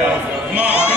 Mano.